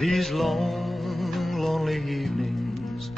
These long, lonely evenings,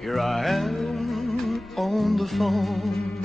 here I am on the phone,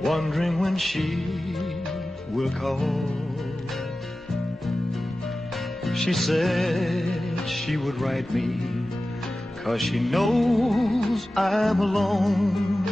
wondering when she will call. She said she would write me, cause she knows I'm alone.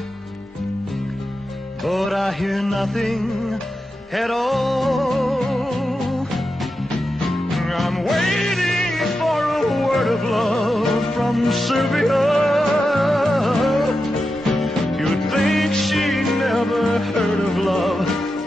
But I hear nothing at all.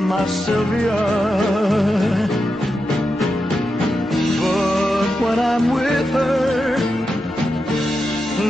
My Sylvia. But when I'm with her,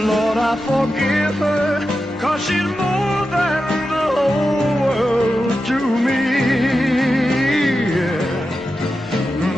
Lord, I forgive her, cause she's more than the whole world to me.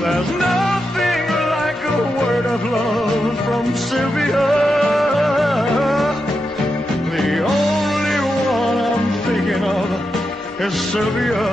There's nothing Sylvia.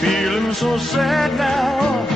Feeling so sad now.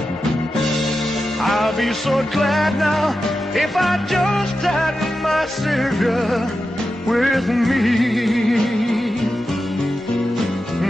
I'll be so glad now if I just had my Sylvia with me.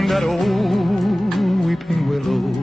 That old weeping willow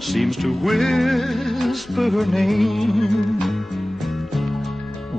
seems to whisper her name.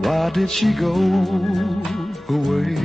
Why did she go away?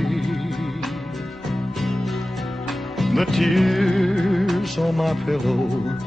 The tears on my pillow,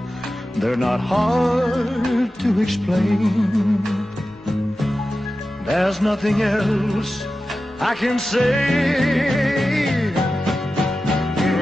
they're not hard to explain. There's nothing else I can say.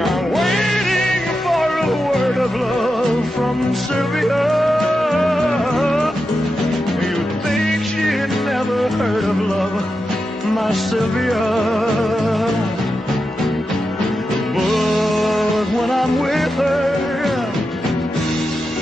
I'm waiting for a word of love from Sylvia. You'd think she'd never heard of love, my Sylvia. But her,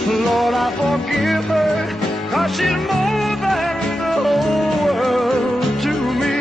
Lord, I forgive her, cause she's more than the whole world to me.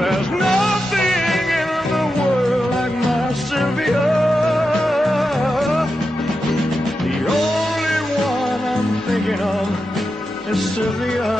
There's nothing in the world like my Sylvia. The only one I'm thinking of is Sylvia.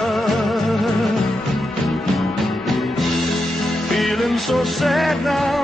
Feeling so sad now.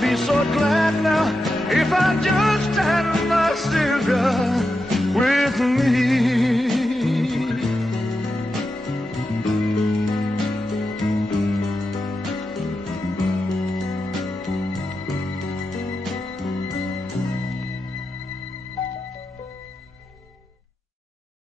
Be so glad now if I just had my me.